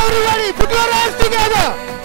everybody put your hands together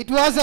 It was a